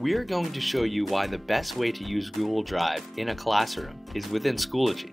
we're going to show you why the best way to use Google Drive in a classroom is within Schoology.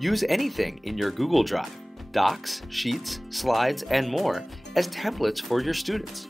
Use anything in your Google Drive, docs, sheets, slides, and more as templates for your students.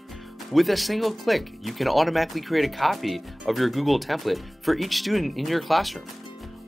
With a single click, you can automatically create a copy of your Google template for each student in your classroom.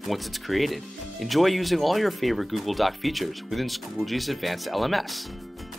Once it's created, enjoy using all your favorite Google Doc features within Schoology's advanced LMS.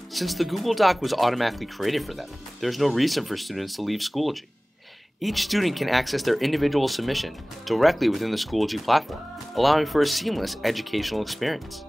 Since the Google Doc was automatically created for them, there's no reason for students to leave Schoology. Each student can access their individual submission directly within the Schoology platform, allowing for a seamless educational experience.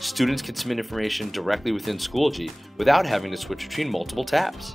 Students can submit information directly within Schoology without having to switch between multiple tabs.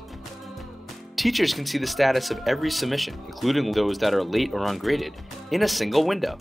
Teachers can see the status of every submission, including those that are late or ungraded, in a single window.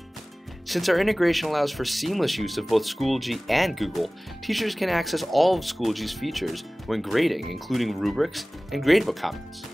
Since our integration allows for seamless use of both Schoology and Google, teachers can access all of Schoology's features when grading, including rubrics and gradebook comments.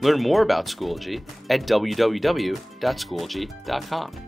Learn more about Schoology at www.schoology.com.